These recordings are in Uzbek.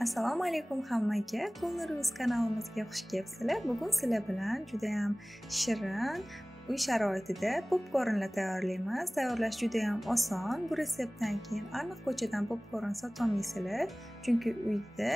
assalomu alaykum hammaga. Ko'ngil kanalimizga xush kelibsizlar. Bugun sizlar bilan judayam shirin uy sharoitida popkornlar tayyorlaymiz. Tayyorlash judayam oson. Bu retseptdan keyin aniq ko'chadan popkorn sotolmaysizlar chunki uyda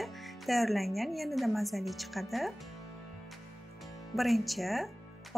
tayyorlangan yanada mazali chiqadi. Birinchi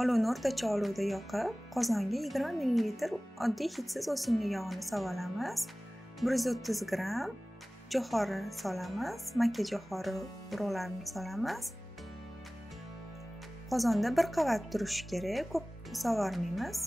olovni o'rtacha olovda yoqib qozonga yigirma millilitr oddiy hidsiz o'simlik yog'ini solamiz bir yuz o'ttiz gramm jo'xori solamiz makka jo'xori urug'larini solamiz. Qozonda bir qavat turishi kerak ko'p sovormaymiz.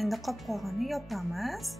Endi qopqog'ini yopamiz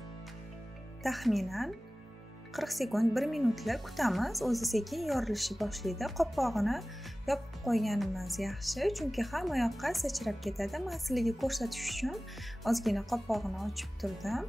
taxminan qirq sekund bir minutlab kutamiz. O'zi sekin yorilishni boshlaydi. Qopqog'ini yopib qo'yganimiz yaxshi chunki hamma yoqqa sachrab ketadi. Man ko'rsatish uchun ozgina qopqog'ini ochib turdim.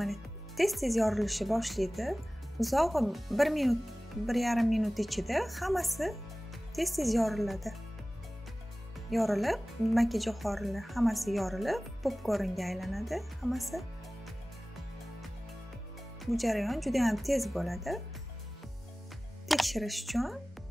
Mana tez tez yorilishni boshlaydi uzog'i bir minut bir yarim minut ichida hammasi tez tez yoriladi yorilib makka jo'xorilar hammasi yorilib popkornga aylanadi hammasi. Bu jarayon juda yam tez bo'ladi. Tekshirish uchun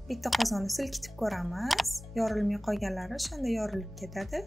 bitta qozonni silkitib ko'ramiz. Yorilmay qolganlari o'shanda yorilib ketadi.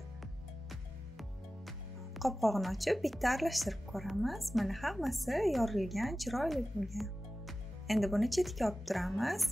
Qopqog'ini ochib bitta aralashtirib ko'ramiz. Mana hammasi yorilgan chiroyli bo'lgan. Endi buni chetga olib turamiz.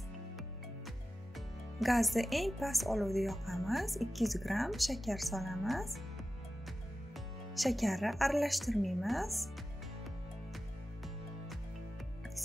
Gazni eng past olovda yoqamiz. 200 gramm shakar solamiz. Shakarni aralashtirmaymiz.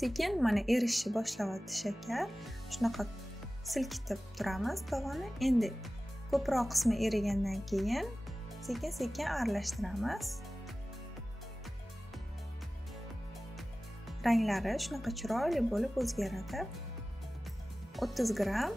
Sekin mana erishishni boshlayapti shakar. Shunaqa silkitib turamiz tovoni endi ko'proq qismi erigandan keyin sekin sekin aralashtiramiz ranglari shunaqa chiroyli bo'lib o'zgaradi. 30 gramm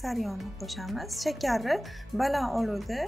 saryonni qo'shamiz. Shakarni baland olovda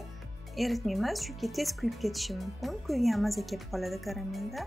eritmaymiz chunki tez kuyib ketishi mumkin. Kuygan maza kelib qoladi karamelda.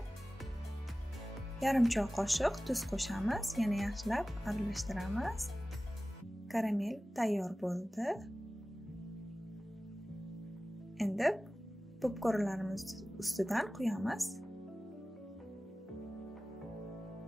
Yarim choy qoshiq tuz qo'shamiz yana yaxshilab aralashtiramiz. Karamel tayyor bo'ldi. Endi popkornlarimiz ustidan quyamiz.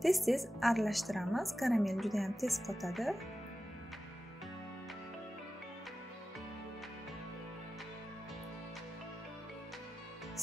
Tez tez aralashtiramiz. Karamel juda ham tez qotadi.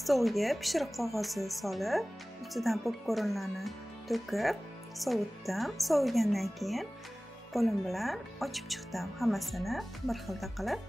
Stolga pishiriq qog'ozi solib ustidan popkornlarni to'kib sovutdim. Sovigandan keyin qo'lim bilan ochib chiqdim. Hammasini bir xilda qilib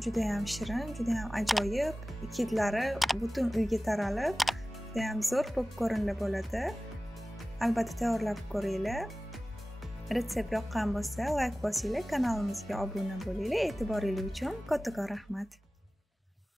judayam shirin judayam ajoyib. Hidlari butun uyga taralib judayam zo'r popkornlar bo'ladi. Albatta tayyorlab ko'ringlar. Retsept yoqqan bo'lsa layk bosinglar kanalimizga obuna bo'linglar. E'tiboringiz uchun kattakon rahmat.